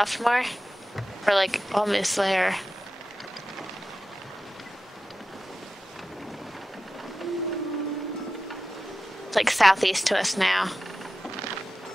Left more? Or like almost there. It's like southeast to us now.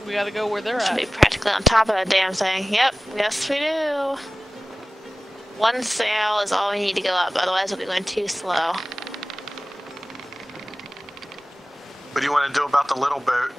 We gotta go where they're at. Should be practically on top of the damn thing. Yep, yes we do. One sail is all we need to go up, otherwise we'll be going too slow. What do you want to do about the little boat?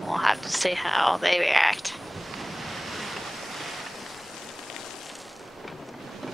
We'll have to see how they react.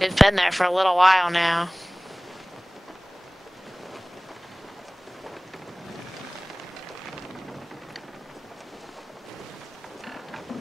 We've been there for a little while now.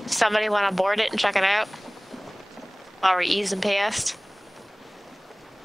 Somebody want to board it and check it out while we're easing past?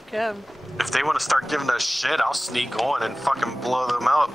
Okay. If they want to start giving us shit, I'll sneak on and fucking blow them up.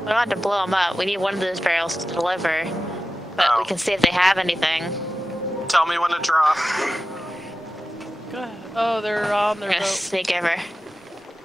We don't have to blow them up. We need one of those barrels to deliver, but Oh. we can see if they have anything. Tell me when to drop. Go. Oh, they're on their We're gonna boat. sneak over.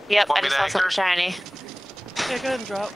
Yep, Want I just to saw something shiny. Yeah, go ahead and drop.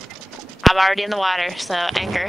I'm already in the water, so anchor.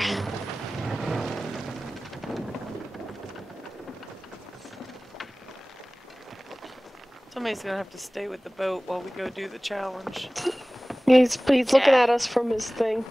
Somebody's gonna have to stay with the boat while we go do the challenge. He's he's looking Yeah. at us from his thing.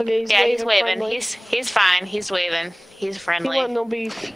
Okay, he's yeah, waving he's waving. friendly. He's he's fine. He's waving. He's friendly. He friendly. want no beef.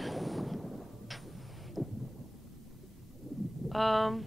Um,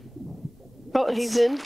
Oh, he's in.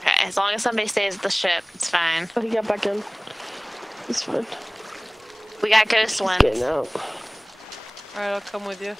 Okay, as long as somebody stays at the ship, it's fine. Oh, he got back in. He's fine. We got ghost ones. Getting out. alright, I'll come with you.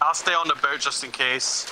I'll stay on the boat just in case.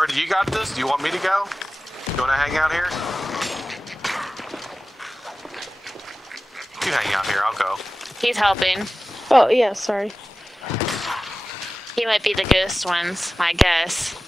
Or do you got this? Do you want me to go? You want to hang out here? You hang out here. I'll go. He's helping. Oh yeah, sorry. He might be the ghost ones, my guess.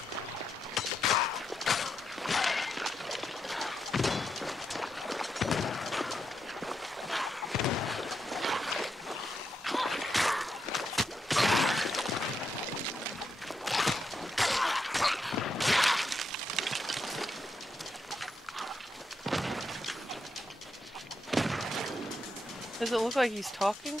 Does it look like he's talking?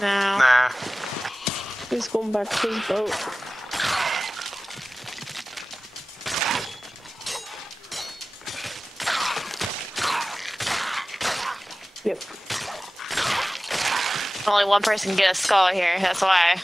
No. Nah. He's going back to his boat. Yep. Only one person can get a skull here, that's why.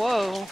Whoa.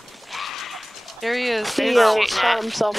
There he is. He There's uh, a- shot himself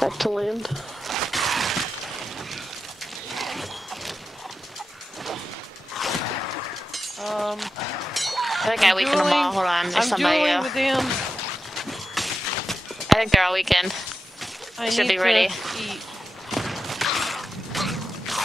back to land. Um, I think I I'm weakened them all. Hold on, there's I'm somebody. dueling uh, with them. I think they're all weakened. I should need be to ready. eat.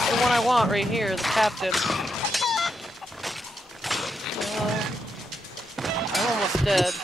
The one I want right here, the captain. Uh, I'm almost dead.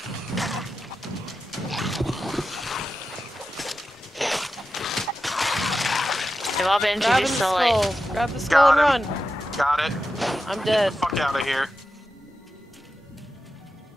They've all been Grab the introduced skull. Grab the skull Got and him. run. Got it. I'm dead. Fuck out of here.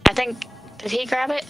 I think. Did he grab it?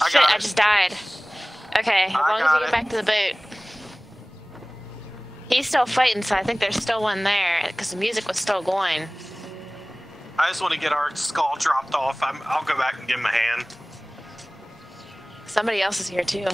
I Shit, got I it. just died. Okay, as I long as got we get it. back to the boat. He's still fighting, so I think there's still one there, because the music was still going. I just want to get our skull dropped off. I'm, I'll go back and give him a hand. Somebody else is here too.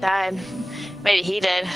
Died. Maybe he did.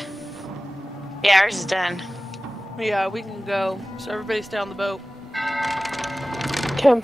Yeah, ours is done. Yeah, we can go. So everybody stay on the boat. Kim.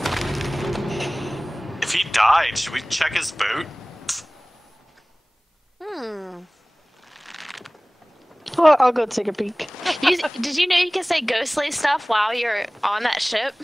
If he died, should we check his boat? Hmm. Oh, I'll go take a peek. You, did you know you can say ghostly stuff while you're on that ship?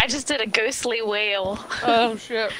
I just did a ghostly wail. Oh shit.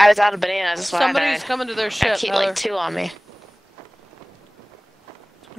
I was out of bananas, that's why I Somebody's coming to their ship. I keep Heather. like two on me.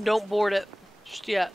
Don't board it just yet.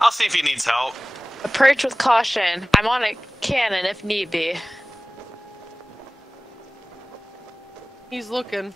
I'll see if he needs help. Approach with caution. I'm on a cannon if need be. He's looking.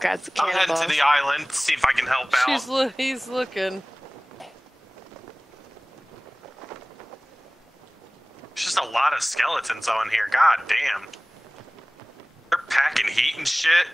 grabs the cannon. I'm heading to the island, see if I can help out. She's lo- he's looking. There's just a lot of skeletons on here. God damn. They're packing heat and shit.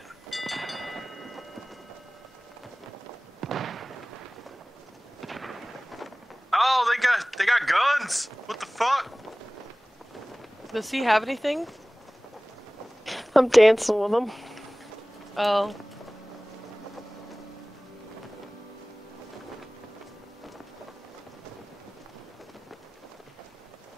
Oh, they got they got guns. What the fuck? Does he have anything? I'm dancing with them. Oh.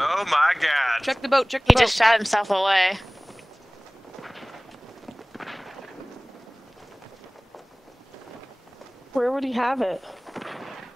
Oh my god. Check the boat, check the He boat. just shot himself away. Where would he have it?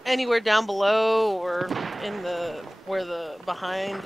Anywhere down below or in the where the behind.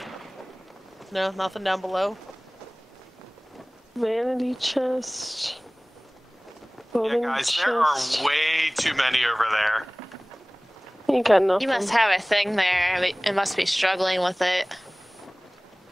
No, nothing down below. Vanity chest. Yeah, guys, chest. there are way too many over there. Ain't got nothing. He must have a thing there. It must be struggling with it.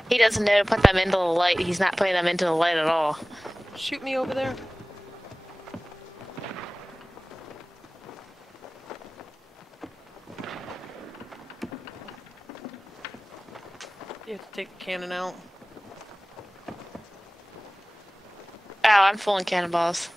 He doesn't know to put them into the light. He's not putting them into the light at all. Shoot me over there. You have to take the cannon out. Oh, I'm full of cannonballs.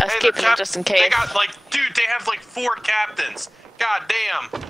I was Hey, keeping the them just in case. They got like, dude, they have like four captains. God damn.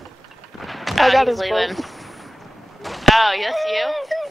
I got his leaving. boat. Oh, yes, you?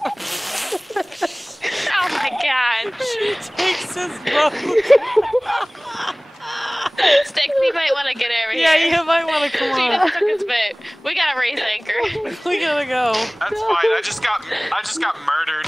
oh my god. She Takes his boat. Sticks, you might want to get over yeah, here. Yeah, you might want to come She on. just took his boat. We gotta raise anchor. We gotta go. That's fine. I just got I just got murdered.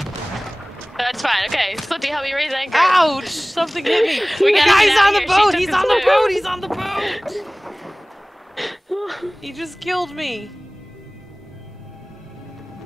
That's fine. Okay, Slippy, help me raise anchor. Ouch! Something hit me. We the gotta guy's get out on the of here. She boat. He's on the boat. boat. He's on the boat. He just killed me.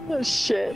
Oh shit.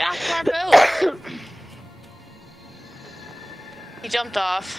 Off our boat. he jumped off.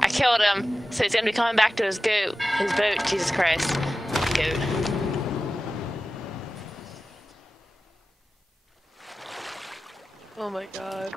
I killed him, so he's gonna be coming back to his goat, his boat. Jesus Christ, goat. Oh my god.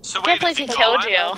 So Can't wait, believe he killed gone? you.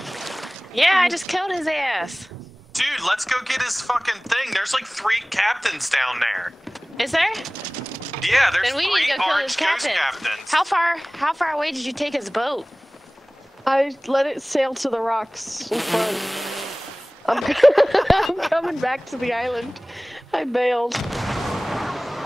Yeah, I just killed his ass. Dude, let's go get his fucking thing. There's like three captains down there. Is there? Yeah, there's Then we three need to go kill orange his ghost captain. captains. How far? How far away did you take his boat? I let it sail to the rocks in front. I'm, I'm coming back to the island. I bailed.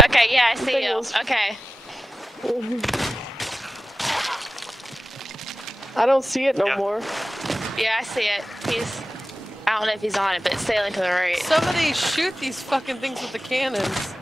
Okay, yeah, I see you. Okay. I don't see it no Yeah. more. Yeah, I see it. He's. I don't know if he's on it, but it's sailing to the right. Somebody shoot these fucking things with the cannons.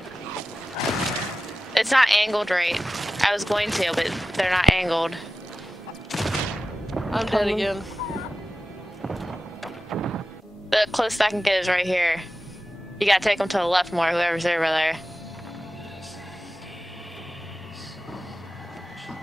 It's not angled right. I was going to, but they're not angled. I'm dead again. The closest I can get is right here. You gotta take them to the left more, whoever's over there.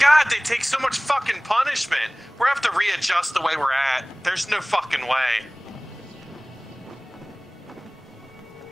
God, they take so much fucking punishment. We're gonna have to readjust the way we're at. There's no fucking way.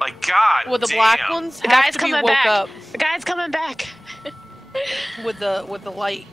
Like God. With the damn. black ones, The guy's coming woke back. up The guy's coming back. with the with the light.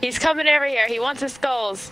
He's coming over here. He wants his skulls.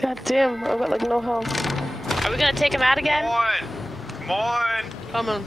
God damn, I've got like no health. Are we gonna take him out again? Come again? on. Come on. Coming. Am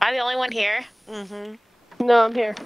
I the only one here? Mm-hmm. No, I'm here.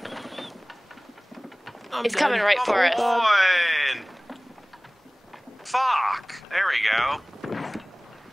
I'm He's dead. coming right Come for oh, us. on. Fuck. There we go.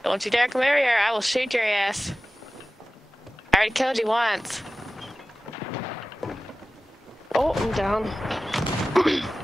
Don't you dare come over here. I will shoot your ass. I already killed you once. Oh, I'm down.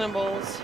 cannonballs.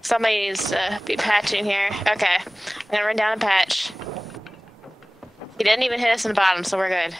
Somebody needs to be patching here. Okay. I'm gonna run down and patch. He didn't even hit us in the bottom, so we're good.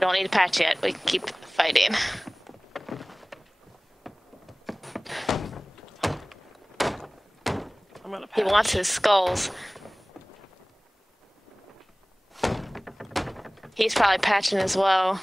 Don't need to patch yet. We can keep fighting. I'm gonna He wants his skulls. He's probably patching as well.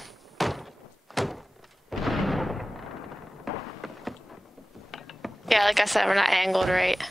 Yeah, like I said, we're not angled right.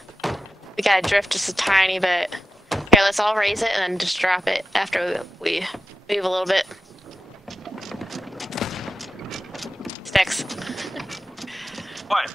We gotta drift just a tiny bit. Here, let's all raise it and then just drop it after we we move a little bit. Sticks. What?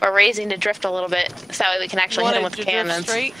We're raising to drift a little bit so that way we can actually want hit him it with the to drift cannons. straight?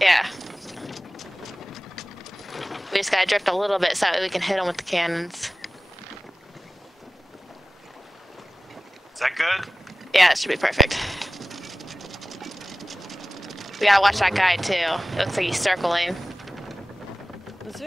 Yeah. We just gotta drift a little bit so that we can hit them with the cannons. Is that good? Yeah, it should be perfect. We gotta watch that guy too. It looks like he's circling. Is he?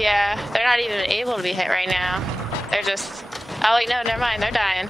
Yeah, they're not even able to be hit right now. They're just. Oh wait, no, never mind. They're dying.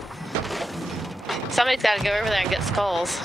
Somebody's gotta go over there and get skulls.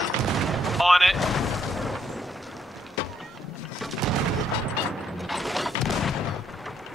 On it.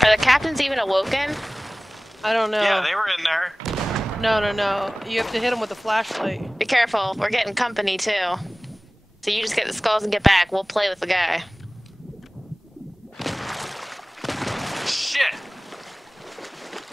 Are the captains even awoken? I don't know. Yeah, they were in there. No, no, no. You have to hit them with a flashlight. Be careful. We're getting company too. So you just get the skulls and get back. We'll play with the guy. Shit.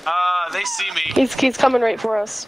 Uh, they see me. He's he's coming right for us.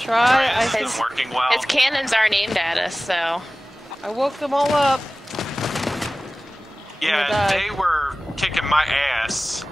Try. I This think isn't working well. His cannons aren't aimed at us, so. I woke them all up. Oh yeah, die. they were kicking my ass.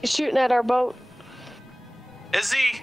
He's shooting at our boat. Is he?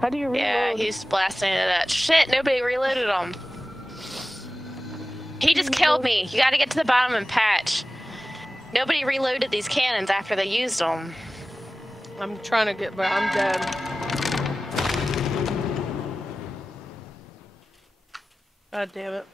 How do you reload? Yeah, he's blasting into that. Shit, nobody reloaded him. He just killed me. You gotta get to the bottom and patch. Nobody reloaded these cannons after they used them. I'm trying to get, but I'm dead. God damn it.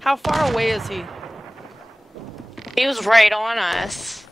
How far away is he? He was right on us.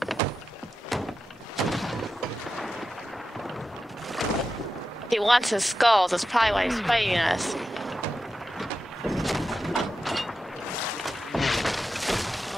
He wants his skulls. That's probably why he's fighting us.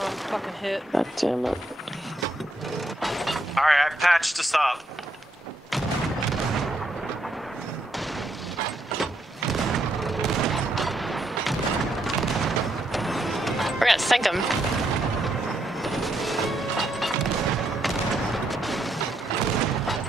I'm fucking hit. God damn it. Alright, I patched us up. We're gonna sink him.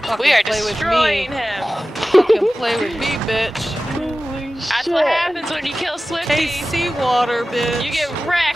Fucking We are play with destroying me. him. Fucking play with me, bitch. Holy That's shit. what happens when you kill Swifty. Taste seawater, bitch. You get wrecked.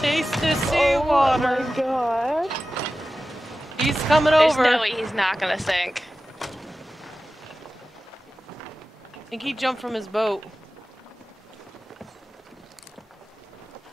Taste the Oh seawater. my god. He's coming There's over. no way he's not gonna sink. I think he jumped from his boat.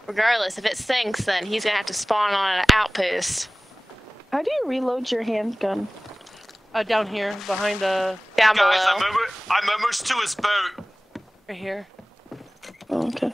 Regardless, if it sinks, then he's gonna have to spawn on an outpost How do you reload your handgun? Uh, down here, behind the... down Guys, I'm, below. I'm almost to his boat. right here. Oh, okay.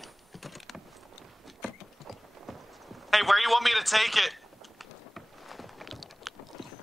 Hey, where you want me to take it?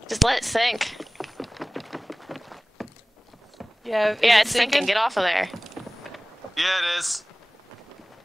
Just let it sink. Yeah. Yeah, it's sinking. Get off of there. Yeah, it is.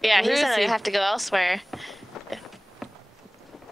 Yeah, Where he's is gonna he? have to go elsewhere.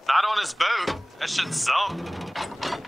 Not on his boat. That should sunk.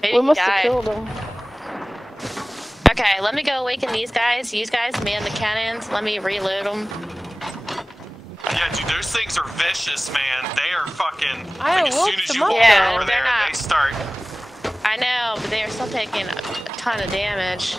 Maybe We he must have killed him. Okay, let me go awaken these guys. You guys man the cannons. Let me reload them. Yeah, dude, those things are vicious, man. They are fucking. I like, as awoke soon as you up walk Yeah, over they're there, not- they start. I know, but they are still taking a ton of damage.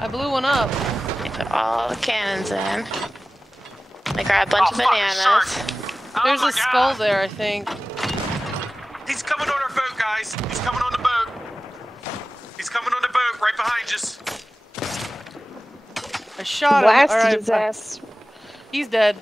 I blew one up. I put all the cannons in. I grab a bunch Oh, of bananas. Oh There's my a skull there, I think. He's coming on our boat, guys. He's coming on the boat. He's coming on the boat right behind us. I shot Blasted him. Alright, his ass. He's dead.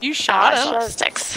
You shot Ah, him? shit sticks.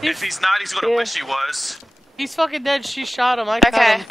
If he's not, he's gonna Yeah. wish he was. He's fucking dead. She shot him. I cut Okay. him.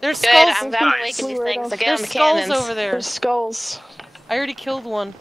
There's Good. skulls. I'm glad we're Nice. making these things. So off. get on There's the skulls cannons. over there. There's skulls. I already killed one.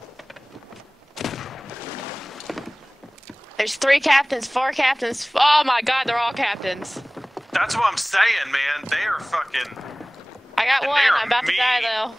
There's three captains, four captains. Oh my god, they're all captains. That's what I'm saying, man. They are fucking. I got And one. I'm about to die mean. though.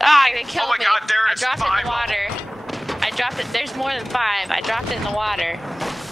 Ah, they killed Oh my me. God, there I dropped five it in the water. I dropped it. There's more than five. I dropped it in the water.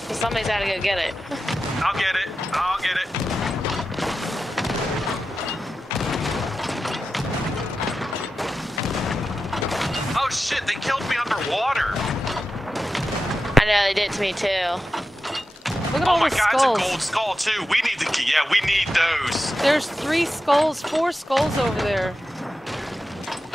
So somebody's got to go get it. I'll get it. I'll get it. Oh shit! They killed me underwater. I know they did it to me too. Look at the skulls. Oh all my the god, skulls. it's a gold skull too. We need to. Yeah, we need those. There's three skulls, four skulls over there.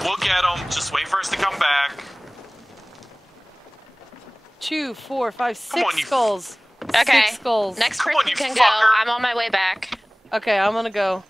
We'll get them. Just wait for us to come back. Two, four, five, six on, you- skulls. Okay. Six skulls. Next Come person on, you can go. I'm on my way back. Okay, I'm gonna go.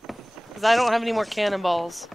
Because I don't have any more cannonballs.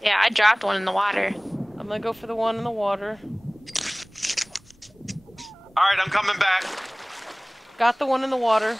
Yeah, I dropped one in the water. I'm gonna go for the one in the water. All right, I'm coming back. Got the one in the water.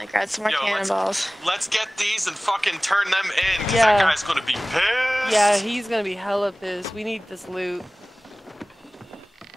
I grabbed some more Yo, let's- Let's get these and fucking turn them in. Cause Yeah. that guy's gonna be pissed. Yeah, he's gonna be hella pissed. We need this loot.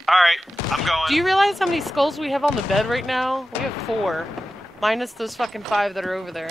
All right, I'm going. Do you realize how many skulls we have on the bed right now? We have four. Minus those fucking five that are over there.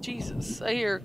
Jesus, I hear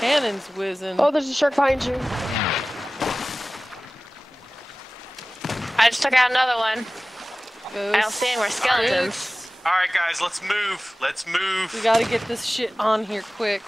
cannons whizzing. Oh, there's a shark behind you. Just took out another one. Ghosts. I don't see any more skeletons. All right, guys, let's move. Let's move. We gotta get this shit on here quick.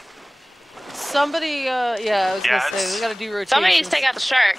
Somebody, uh, yeah, I was Yeah, gonna say, we gotta do rotations. Somebody needs to take out the shark.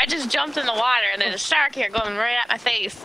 I just jumped in the water and there's a shark here going right at my face.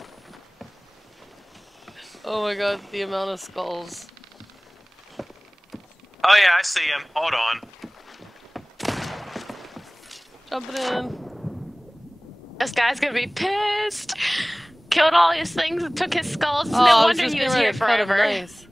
Oh my god, the amount of skulls. Oh yeah, I see him. Hold on. Jumping in. This guy's gonna be pissed. Killed all his things and took his skulls. Oh, no I was wonder just he getting was ready here to cut forever. nice.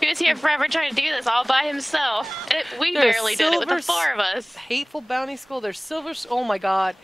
He was here forever trying to do this all by himself. And it, we There's barely did it with the four of us. Hateful bounty skull. There's silver. Oh my god.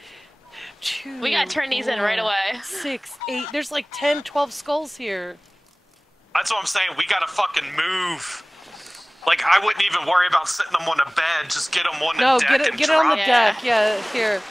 Two, We gotta turn these in right away. Six, eight. There's like 10, 12 skulls here. That's what I'm saying. We gotta fucking move. Like I wouldn't even worry about setting them on a bed. Just get them on the No, deck get it, and get it on the drop. Yeah. deck. Yeah, here.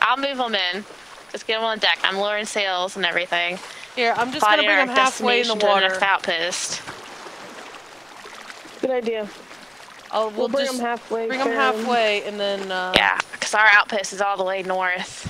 I'll move them in. Just get them on the deck. I'm lowering sails and everything. Here, I'm just Flying gonna bring them halfway in the destination to water. next outpost. Good idea. I'll, we'll, We'll, bring just them halfway. bring them halfway, and then uh, Yeah, because our outpost is all the way north.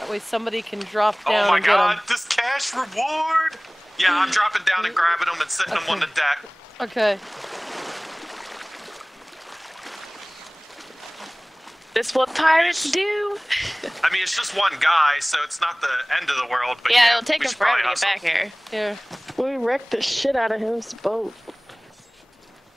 that way somebody can drop down Oh my and get god, them. this cash reward! Yeah, I'm dropping down and grabbing them and sitting them on the deck. Okay. This what pirates do. I mean, it's just one guy, so it's not the end of the world. But Yeah, yeah, it'll take we him should forever to probably get back hustle. here. Here. We wrecked the shit out of his boat.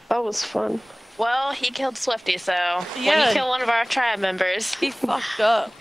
That was fun. Well, he killed Swifty, so when Yeah. you kill one of our tribe members, He fucked up.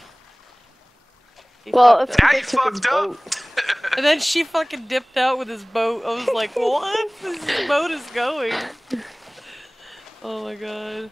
He Well, fucked it's up. Now They you fucked up. And then she fucking dipped out with his boat. I was like, what? This boat is going. Oh my god.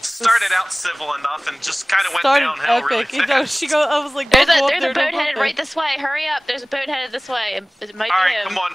Started out civil enough and just kind of went Started downhill epic. really You fast. know, she go. I was like, there's don't a there's there, a boat headed right this way. Hurry up! There's a boat headed this way. It, it might All be right, him. come on.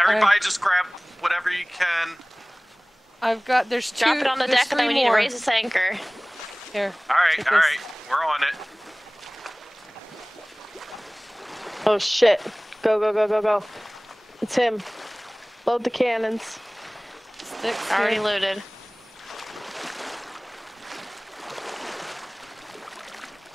Everybody, just grab whatever you can. I've got. There's two. Drop it on the deck, and then we need to raise this anchor. Here. All right, Take all this. right, we're on it. Oh shit. Go, go, go, go, go. It's him. Load the cannons. Sticks. Already here. loaded.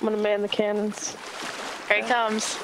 I'm gonna man the cannons. Here he comes.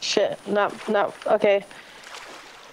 Shit. No, no. Okay.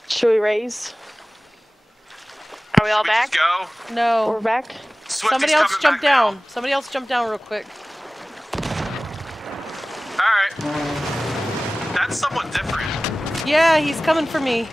Should we raise? Are we all Should we back? just go? No. We're back? Swifty's Somebody else jump back now. down. Somebody else jump down real quick. All right. That's somewhat different. Yeah, he's coming for me.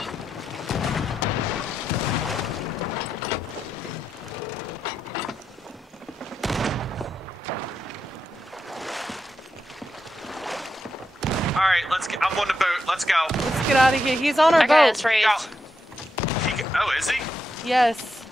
Alright, let's get, I'm on the boat. Let's go. Let's get out of here. He's on our Okay, boat. it's raised. Go. He, oh, is he? Yes.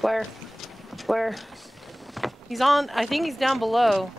Where? Where? He's on. I think he's down below.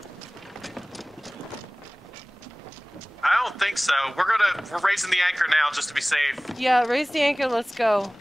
I don't think so. We're gonna we're raising the anchor now just to be safe. Yeah, raise the anchor. Let's go.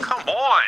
Come on.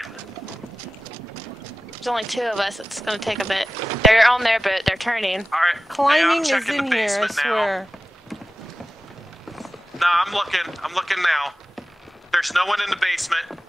There's only two of us. It's gonna take a bit. They're on their boat. They're turning. All right. Climbing yeah, is in the here. I basement now. swear. Nah, I'm looking. I'm looking now. There's no one in the basement.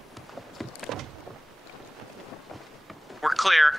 We're clear.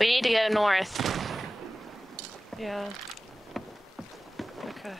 We need to go north. Yeah. Okay.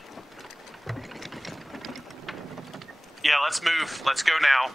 Yeah, let's move. Let's go now.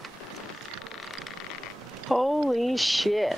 Holy shit.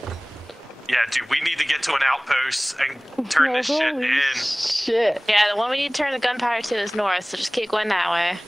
Yeah, dude, we need to get to an outpost and turn this shit Holy in. Shit. Yeah, the one we need to turn the gunpowder to is north. So just keep going that way.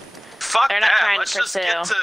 Fuck They're not that. trying let's just get to.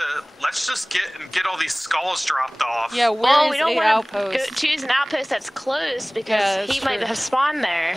Let's just get and get all these skulls dropped off. Yeah, where well, is we don't a want to outpost? choose an outpost that's closed because Yeah, that's he might have spawned there.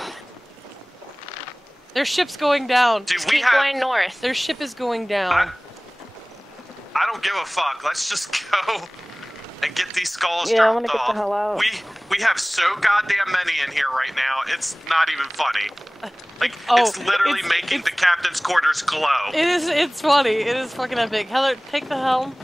Their ship's going down. Dude, Just we keep have. going north. Their ship is going down. I, I don't give a fuck. Let's just go and get these skulls Yeah, I dropped wanna get the off. hell out. We we have so goddamn many in here right now. It's not even funny. Like Oh, it's literally it's- making it's- the captain's quarters glow. It is. It's funny. It is fucking epic. Heather, take the helm.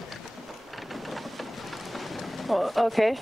Oh, okay.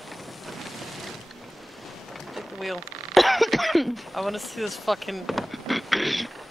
Take the wheel. I want to see this fucking.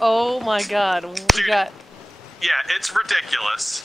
Oh my god. We Dude. got. yeah, it's ridiculous.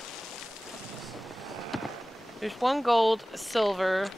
There's one gold, silver.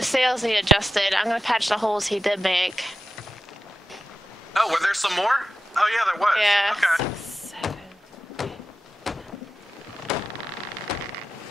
The sails need adjusted. I'm gonna patch the holes he did make. Oh, were there some more? Oh yeah, there was. Yeah. Okay. Seven.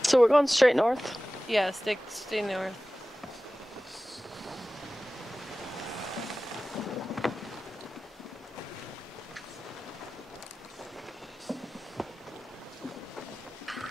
So we're going straight north? Yeah, stay, stay north.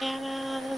Yeah,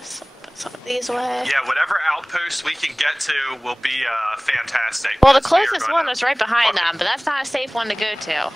some, some of these way. Yeah, whatever outpost we can get to will be uh, fantastic. Well, the because we closest one was right behind them, but that's not a safe one to go to.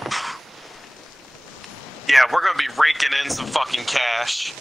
Yeah, we're gonna be raking in some fucking cash.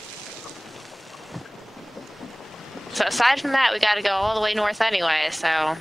So aside from that, we got to go all the way north anyway. So I'm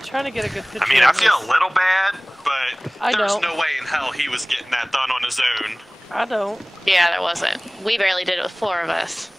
trying to get a good picture. I mean, I feel this. a little bad, but I there's don't. no way in hell he was getting that done on his own. I don't. yeah, there wasn't. We barely did it with four of us.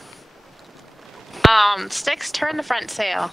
Um, sticks, turn the front sail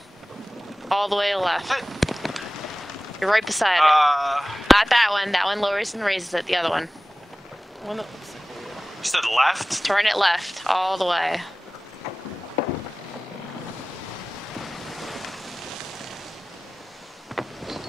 all the way to left. What? You're right beside it. Uh, Not that one. That one lowers and raises it. The other one. One that- you said left? Turn it left all the way.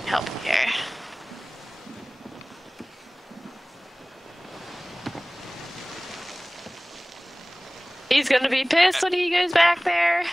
Help here. He's gonna be pissed when he goes back there.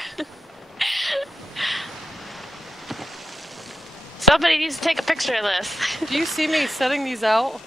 Somebody needs to take a picture of this. Do you see me setting these out?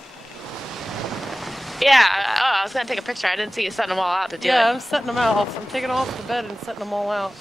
yeah. Uh, oh, I was gonna take a picture. I didn't see you setting them all out to do Yeah, it. I'm setting them out. I'm taking them off the bed and setting them all out.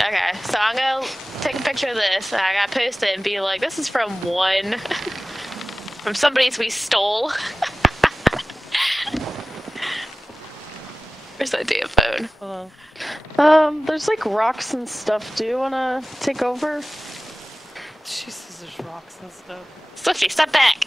Okay, so I'm gonna take a picture of this and I gotta post it and be like, this is from one, from somebody's we stole. Where's that damn phone? Hold. Um, there's like rocks and stuff. Do you wanna take over? Jesus, there's rocks and stuff. Swifty, step back.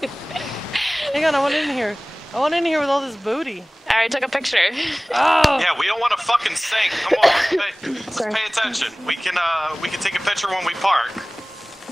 Hang on, I want in here. I want in here with all this booty. I already took a picture. Oh! Yeah, we don't want to fucking sink. Come on, let's pay, let's Sorry. pay attention. We can uh, we can take a picture when we park.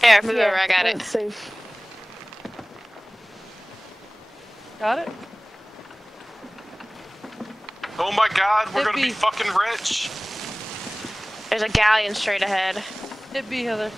Here, move over, I got it. Safe. Got it? Oh my God, we're It'd gonna be be- fucking rich. There's a galleon straight ahead. Hit B, Heather.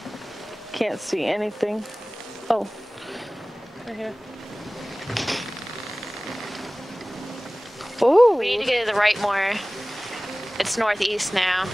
Can't see anything. Oh, Right here. ooh. We need to get to the right more. It's northeast now.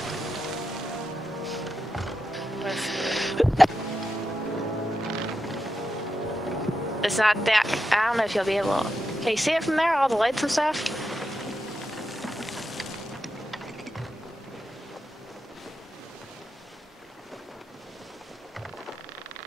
It's not that. I don't know if you'll be able. Can you see it from there? All the lights and stuff.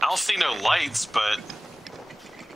I'll see see no lights, but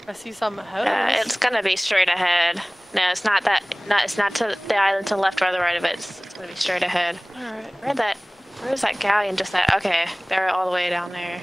I see some ahead Uh, it's gonna be straight ahead. No, it's not that. Not it's not to the island to the left or the right of it. It's, it's gonna be straight ahead. Alright. Where that? Where's that galleon? Just that? Okay, they're all the way down there.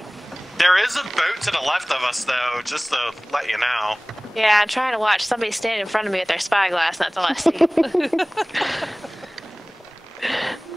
there is a boat to the left of us, though. Just to let you know. Yeah, I'm trying to watch somebody stand in front of me with their spyglass. And that's all I see.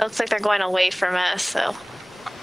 Looks like they're going away from us, so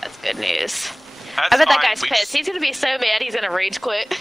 that's good news. That's I bet that guy's we pissed. Just, He's gonna be so mad he's gonna rage quit.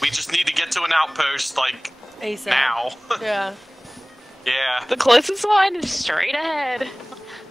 we just need to get to an outpost, like ASAP. now. Yeah. yeah. The closest one is straight ahead.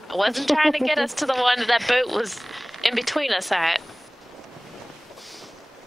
I wasn't trying to get us to the one that that boat was in between us at.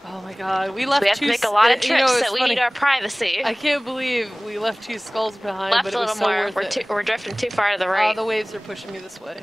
Oh my god. We left We have to make a lot of trips, you know, it's so we funny. need our privacy. I can't believe we left two skulls behind, Left but a it was little so more. worth We're, it. too, we're drifting too far to the Oh, right. the waves are pushing me this way.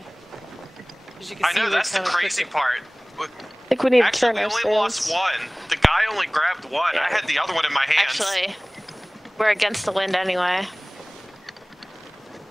As you can I see, know that's the kinda crazy quicker. part. I think we need to Actually, turn we only sails. lost one. The guy only grabbed one. I had the other one in my hands. Actually, we're against the wind anyway.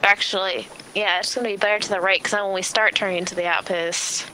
Actually, yeah, it's gonna be better to the right because then when we start turning to the outpost,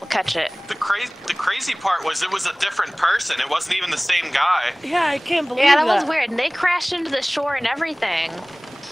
we'll catch it. The crazy, the crazy part was it was a different person. It wasn't even the same guy. Yeah, I can't believe it. Yeah, that, that. was weird. And they crashed into the shore and everything.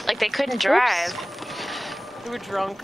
Like they couldn't drive. We were drunk.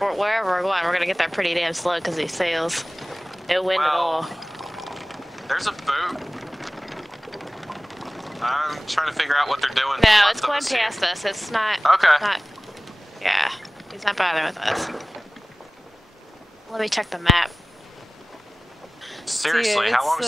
Or wherever we're going, we're gonna get there pretty damn slow because these sails. No wind at all. There's a boat. I'm trying to figure out what they're doing. No, it's going us here. past us. It's not. Okay. Not. Yeah, he's not bothering with us. Let me check the map. Seriously, See, how long? uh,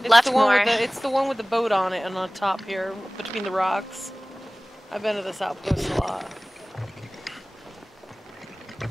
It's Left the one more. with the it's the one with the boat on it and on top here between the rocks. I've been to this outpost a lot.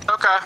Okay.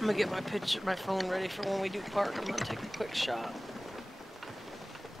I'm gonna get my picture, my phone ready for when we do park. I'm gonna take a quick shot.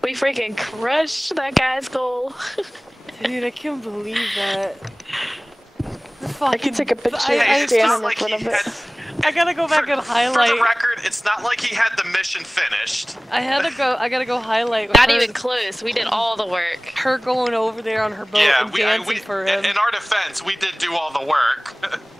We freaking crushed that guy's goal. Dude, I can't believe that. The I can take a picture I, Hey, I, standing in like front he of it. had. I gotta go back for, and For the record, it's not like he had the mission finished. I had to go. I gotta go highlight. Not her, even close. We did all the work. her going over there on her boat yeah, and we, I, dancing we for him. in our defense, we did do all the work.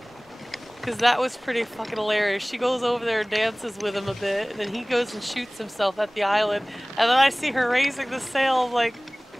Because that was pretty fucking hilarious. She goes over there and dances with him a bit, and then he goes and shoots himself at the island. And then I see her raising the sail. I'm like,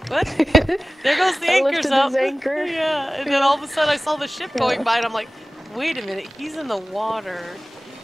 what? There goes the anchors up. anchor. Yeah, and then all of a sudden I saw the ship going by, and I'm like, wait a minute, he's in the water.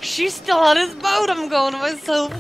She's still on his boat. I'm going to myself.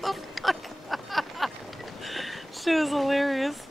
The fuck? she was hilarious.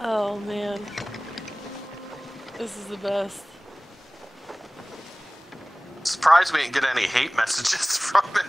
Oh man. This is the best. Surprised we didn't get any hate messages from it.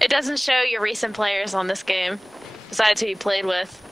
It doesn't show your recent players on this game, besides who you played with.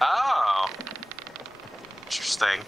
Oh. Interesting.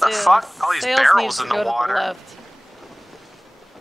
The fuck? All these Sails barrels in the water. left.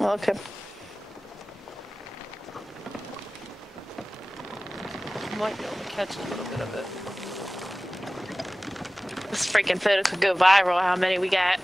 Okay. Might be able to catch a little bit of it. This freaking photo could go viral. How many we got?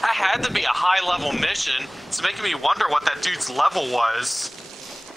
That had to be a high level mission. It's making me wonder what that dude's level was.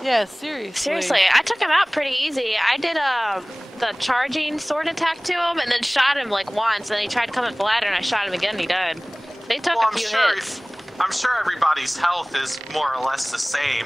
Yeah, seriously. Seriously, I took him out pretty easy. I did uh, the charging sword attack to him and then shot him like once, and then he tried to come at the ladder, and I shot him again, and he died. They took Well, a I'm few sure. hits. I'm sure everybody's health is more or less the same.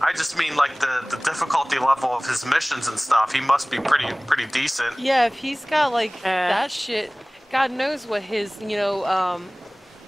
I just mean like the, the difficulty level of his missions and stuff. He must be pretty pretty decent. Yeah, if he's got like Uh. that shit, God knows what his, you know, um,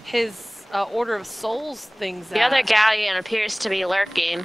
his uh, Order of Souls things. The other galleon appears to be lurking.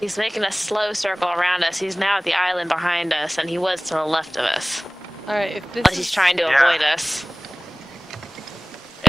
He's making a slow circle around us. He's now at the island behind us, and he was to the left of us. All right, if this Unless is, he's trying to Yeah. avoid us.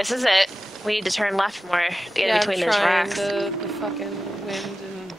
This is it. We need to turn left more to get yeah, between I'm those trying rocks. the, the fucking wind and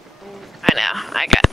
I know. I got.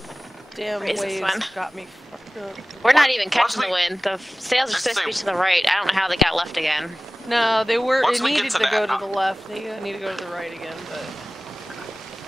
damn this waves one. got me fucked up. We're not even catching we- the wind. The sails are supposed to be to the right. I don't know how they got left again. No, they were. Once it we needed to to, that- go to the left. They need to go to the right again, but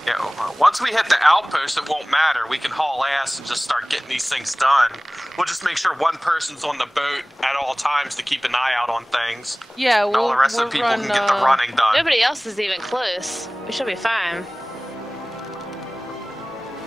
Yeah, once we hit the outpost, it won't matter. We can haul ass and just start getting these things done. We'll just make sure one person's on the boat at all times to keep an eye out on things. Yeah, And we'll, all the rest we'll of the people run, can get the uh, running done. Nobody else is even close. We should be fine.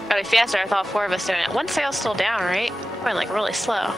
Gotta be faster. I thought four of us doing it. One sail's still down, right? We're like really slow.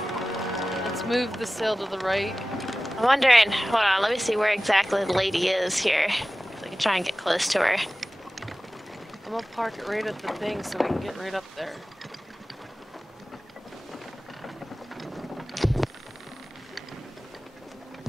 Let's move the sail to the right. I'm wondering. Hold on. Let me see where exactly the lady is here. So we can try and get close to her. I'm gonna park it right at the thing so we can get right up there.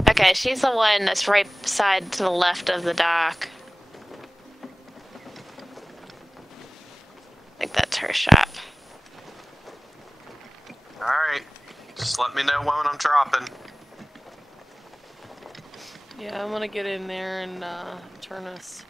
Okay, she's the one that's right side to the left of the dock. I think that's her shop. Alright. Just let me know when I'm dropping. Yeah, I'm gonna get in there and uh, turn us.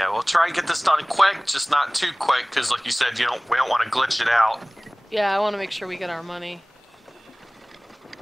Yeah, we'll try and get this done quick, just not too quick, because like you said, you don't we don't want to glitch it out. Yeah, I want to make sure we get our money.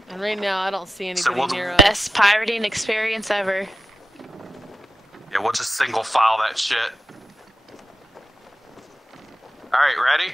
And right now, I don't see anybody we'll- near us. Best pirating experience ever. Yeah, we'll just single file that shit. Alright, ready?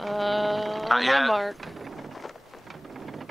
Uh, Not yet. mark.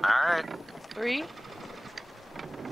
Alright. Three,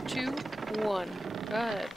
two, one. Go ahead.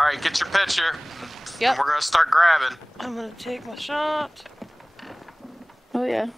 Alright, get your picture. Yep. We're gonna start grabbing. I'm gonna take my shot. Oh yeah.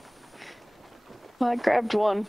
Well, I grabbed one,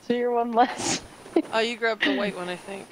so you're one less. Oh, you grabbed the white one, I think.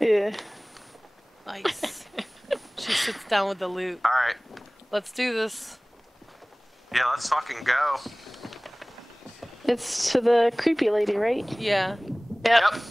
yeah. Nice. she sits down with the loot. Alright. Let's do this. Yeah, let's fucking go. It's to the creepy lady, right? Yeah. Yep. Yep.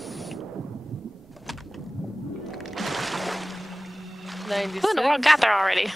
96. Who in the world got there already?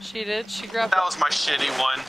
She did. She grabbed. That was my shitty one.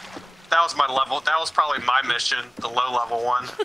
That was my level. That was probably my mission, the low level one.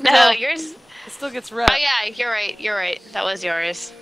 No, No. yours. It still gets red. Oh yeah, you're right. You're right. That was yours.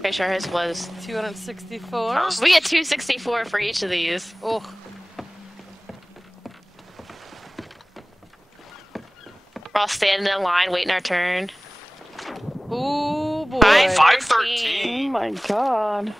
Pretty sure his was. 264. We get 264 for each of these. Oh, We're all standing in line waiting our turn. Ooh boy. Five. Five Oh thirteen. my god.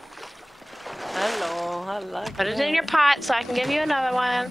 Hello. I like Put it in your pot so I can give you another one.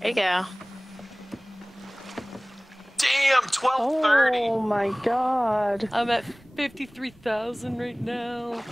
There you go. Damn, twelve thirty. Oh my god. I'm at 53,000 right now.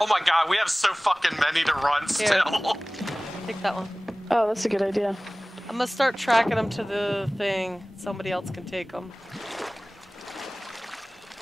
Oh my god, we have so fucking many to run Here. still. Take that one. Oh, that's a good idea. I'm gonna start tracking them to the thing. Somebody else can take them.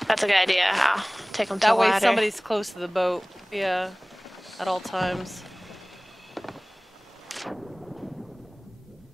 That's a good idea. I'll take them to That the way ladder. somebody's close to the boat. Yeah. At all times.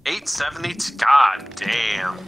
Eight seventy. God damn.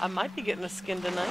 I might be getting a skin tonight.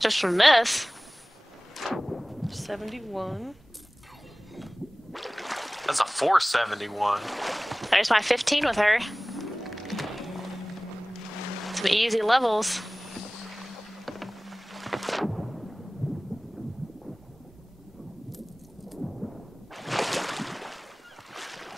Just from this. 71. That's a four seventy one. There's my 15 with her. Some easy levels.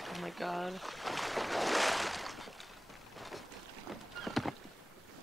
Oh my god.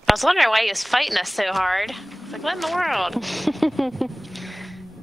I was wondering why he was fighting us so hard. It's like, what in the world?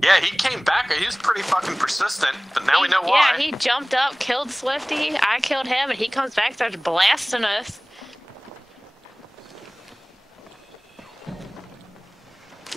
Yeah, he came back. He was pretty fucking persistent, but now we know why. Yeah, he jumped up, killed Swifty. I killed him, and he comes back, starts blasting us.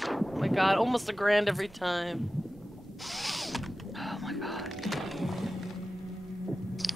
Oh my god. Almost a grand every time. Oh my god.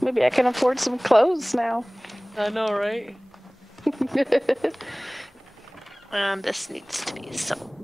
Maybe I can afford some clothes now. I know, right? Um, this needs to be sold.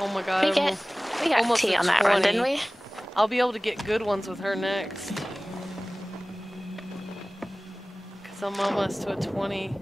Oh my god. We get almost- we got almost tea a on that run, didn't we? I'll be able to get good ones with her next. Cause I'm almost to a 20.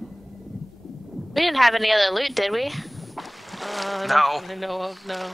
We didn't have any other loot, did we? Uh, No. I know of, no.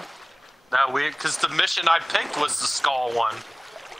No, we because the mission I picked was the skull one.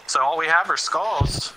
So all we have are skulls.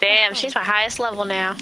Damn, she's my highest level now.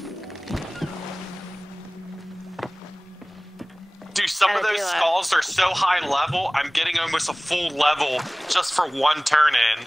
Dude, some of those skulls are so high level, I'm getting almost a full level just for one turn in.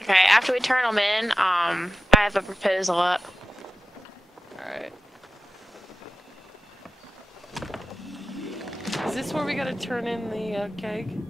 Okay, after we turn them in, um, I have a proposal up. Alright. Is this where we gotta turn in the uh, keg?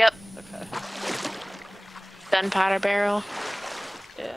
Yep, Okay. gunpowder barrel. Yeah.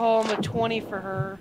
Oh, I'm a 20 for her.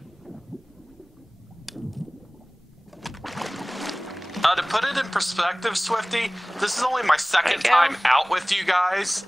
Uh, to put it in perspective, Swifty, this is only my second There you go. time out with you guys,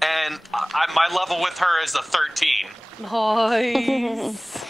and I, I, my level with her is a 13. Nice.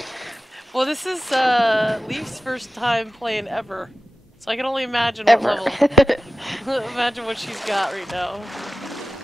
well, this is uh, Leaf's first time playing ever. So I can only imagine what Ever. level. imagine what she's got right now.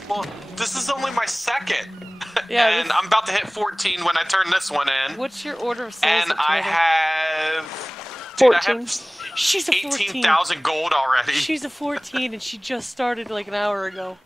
Well, this is only my second. Yeah, and this- I'm about to hit 14 when I turn this one in. What's your order of sales? and I have. Dude, I 14. have She's a 14. 18,000 gold already. She's a 14 and she just started like an hour ago.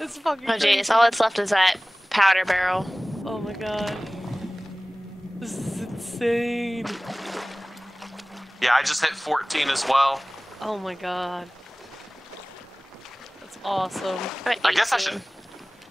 It's fucking Oh crazy. jeez, all that's left is that powder barrel. Oh my god. This is insane. Yeah, I just hit 14 as well. Oh my god. That's awesome. I'm I guess I should.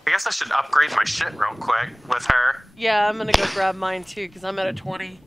I guess I should upgrade my shit real quick with her. Yeah, I'm gonna go grab mine too because I'm at a 20.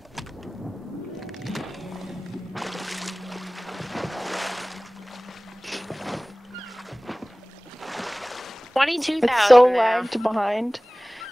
Twenty-two thousand. It's so lagged behind.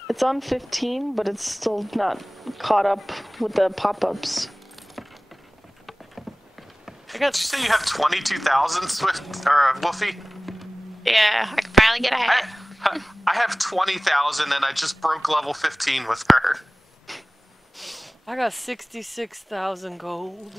It's on 15, but it's still not caught up with the pop-ups. I got Did you say you have 22,000 Swift or uh, Wolfie? Yeah, I can finally get ahead. I, I have 20,000 and I just broke level 15 with her. I got 66,000 gold.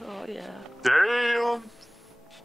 Oh yeah. Damn.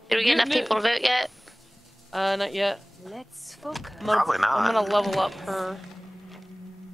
Did we get enough people to vote yet? Uh, not yet. Let's focus. I'm gonna, Probably not. I'm gonna level up her.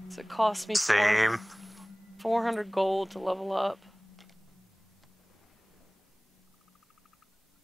So it costs me Same. 400 gold to level up.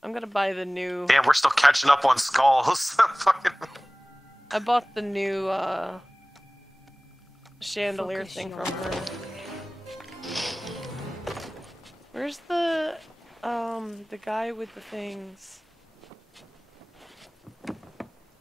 I'm gonna buy the new. Damn, we're still catching up on skulls. Fucking- I bought the new uh, chandelier Focus thing from her. Where's the um the guy with the things?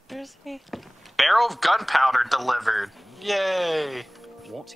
Where's he? Barrel of gunpowder delivered. Yay. What